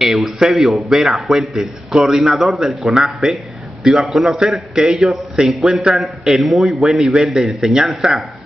Eusebio Vera Fuentes, coordinador del CONAFE, dio a conocer que ellos se encuentran en muy buen nivel de enseñanza.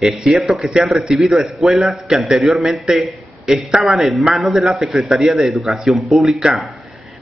Es cierto que se han recibido escuelas que anteriormente estaban en manos de la Secretaría de Educación Pública,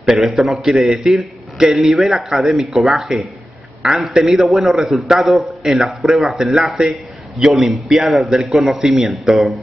pero esto no quiere decir que el nivel académico baje. Han tenido buenos resultados en las pruebas de enlace y olimpiadas del conocimiento.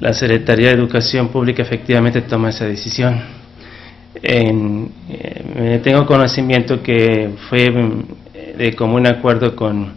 La Secretaría de Educación Pública efectivamente toma esa decisión. En, eh, tengo conocimiento que fue mm, de común acuerdo con,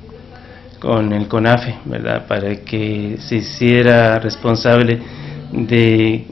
con el CONAFE, ¿verdad? Para que se hiciera responsable de,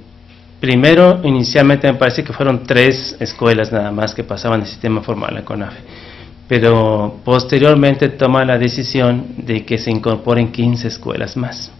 primero, inicialmente me parece que fueron tres escuelas nada más que pasaban el sistema formal a CONAFE, pero posteriormente toma la decisión de que se incorporen 15 escuelas más.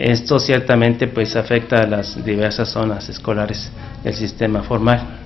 Esto ciertamente pues afecta a las diversas zonas escolares del sistema formal.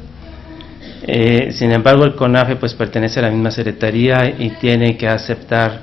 Eh, sin embargo, el CONAFE pues pertenece a la misma secretaría y tiene que aceptar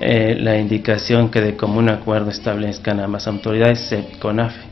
eh, la indicación que de común acuerdo establezcan ambas autoridades, CONAFE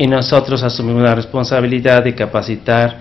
y nosotros asumimos la responsabilidad de capacitar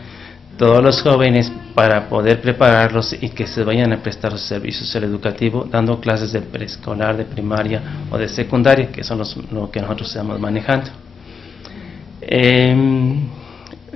todos los jóvenes para poder prepararlos y que se vayan a prestar los servicios del educativo dando clases de preescolar, de primaria o de secundaria, que son los, lo que nosotros estamos manejando. Em,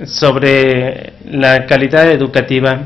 sobre la calidad educativa,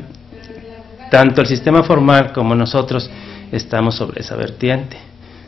tanto el sistema formal como nosotros estamos sobre esa vertiente.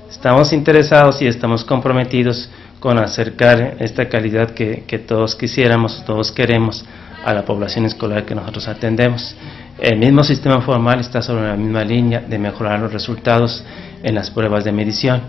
Estamos interesados y estamos comprometidos con acercar esta calidad que, todos quisiéramos, todos queremos a la población escolar que nosotros atendemos. El mismo sistema formal está sobre la misma línea de mejorar los resultados en las pruebas de medición,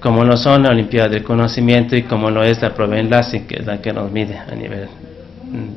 como lo son la Olimpiada del Conocimiento y como lo es la prueba enlace, que es la que nos mide a nivel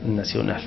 nacional.